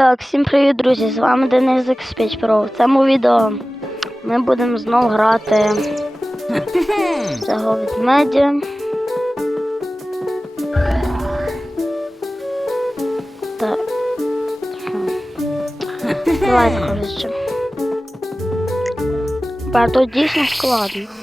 Так, всім привіт, друзі! З вами Денис X5 Pro. В цьому відео ми будемо знову грати цього ведмедя. Так. Давайте, коротше. Ба, тут дійсно складно.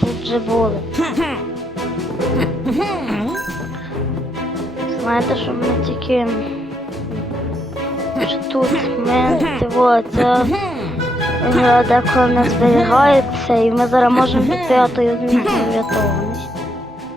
Тут вже були. Знаєте, що ми тільки тут ми ця гра деколи не зберігається і ми зараз можемо піти, а то я зміг врятований.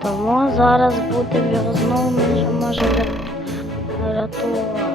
Тому зараз будемо його знову ми вже можемо вря- врятувати.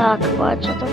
Так, бачите.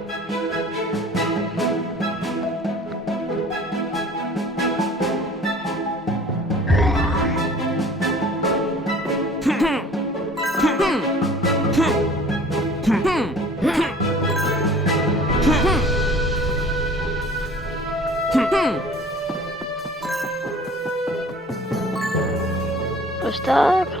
Ось так.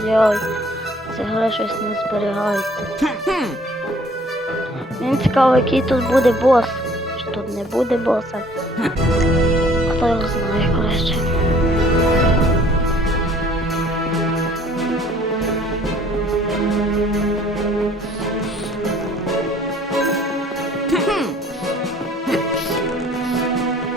Та йой, ця гра щось не зберігається. Мені цікаво, який тут буде бос. Чи тут не буде боса. Хто його знає, коротше.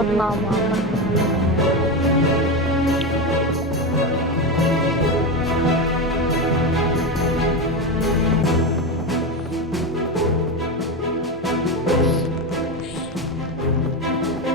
одна мама.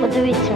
Подивіться.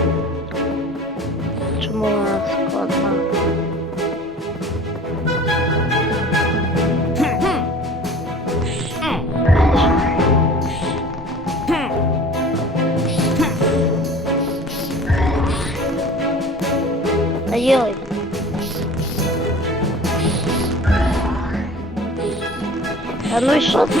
А ну і що це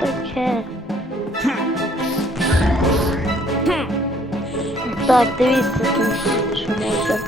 таке? Так, дивіться, тому що може.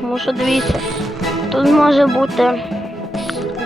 Тому що дивіться, тут може бути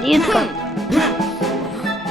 клітка,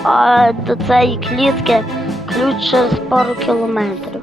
а до цієї клітки ключ через пару кілометрів.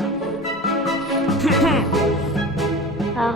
А,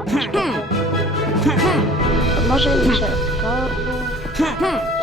може і через пару,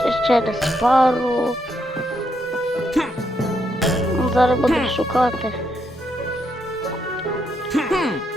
чи через пару. Зараз буду шукати.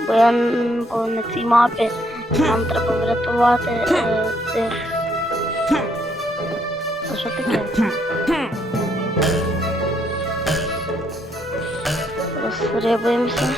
Бо я бо на цій мапі нам треба врятувати е, цих. А що таке? Розрибуємося.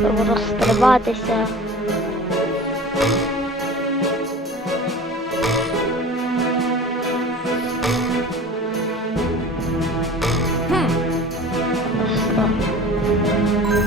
Треба розстрибатися.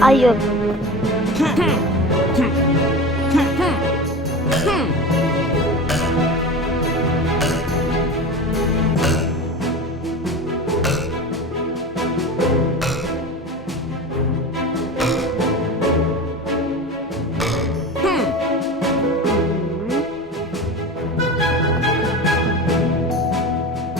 Ай-ой. І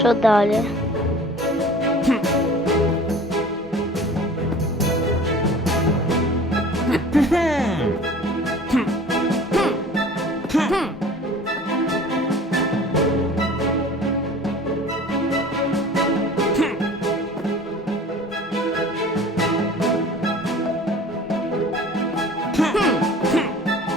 що далі?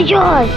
Ай-яй!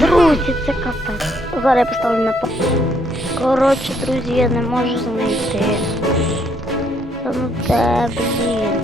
Друзі, це капець. Зараз я поставлю на па. Коротше, друзі, я не можу знайти. Та ну де, блін.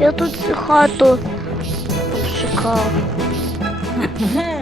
Я тут всю хату обшукав.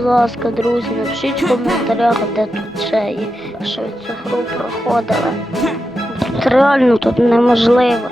Будь ласка, друзі, напишіть в коментарях, де тут ще є, що цю гру проходили. Тут реально тут неможливо.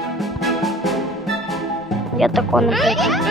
Я такого не пройду.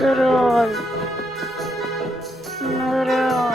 Реально. Нереально.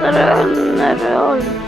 Реально нереально.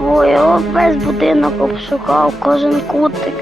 Ой, я весь будинок обшукав, кожен кутик.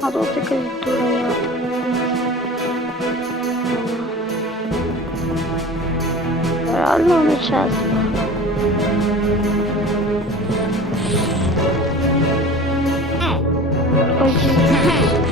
А тут якась дурня. Реально не чесно. Ой.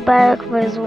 Тебе як везу.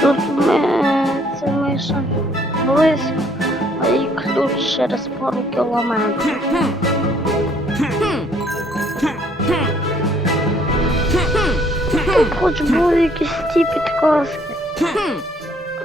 Тут ми це миша близько, їй ключ через пару кілометрів. Тут хоч були якісь ті підказки.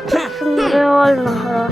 Це нереальна гра.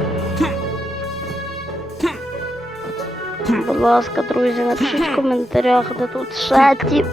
Будь ласка, друзі, напишіть в коментарях, де тут ще ті.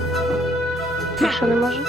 Що не можу?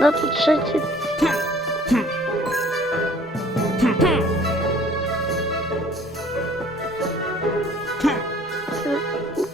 Де тут ще ті.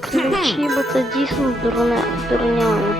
Ключі, бо це дійсно дурне, дурняна.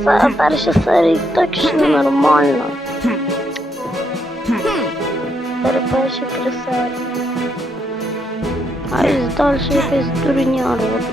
Все, перша серія точно нормально. Тепер перші три серії. А далі якась дурня робиться.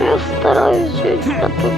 Я стараюсь жити, тут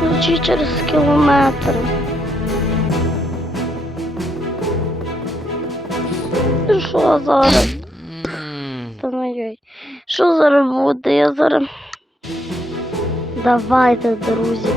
ключі через кілометр. Що зараз? Та ну. Що зараз буде? Я зараз. Давайте, друзі.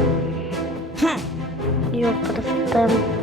Йо, перестань.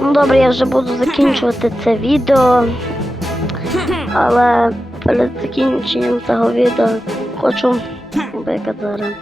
Ну добре, я вже буду закінчувати це відео. Але перед закінченням цього відео хочу виказати.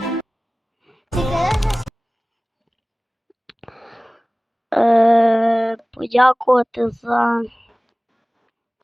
Е, подякувати за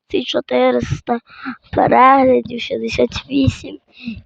ці 400 переглядів, 68,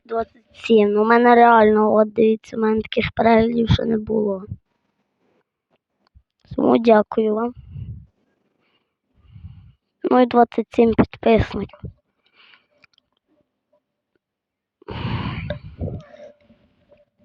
27. Ну, у мене реально, от дивіться, у мене таких переглядів ще не було. Тому дякую вам. Ну і 27 підписників.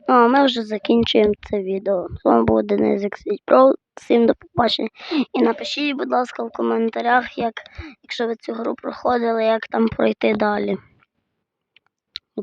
Ну, а ми вже закінчуємо це відео. З вами був Денис Ексвіт Про. Всім до побачення. І напишіть, будь ласка, в коментарях, як, якщо ви цю гру проходили, як там пройти далі.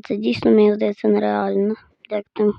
Це дійсно, мені здається, нереально. Як там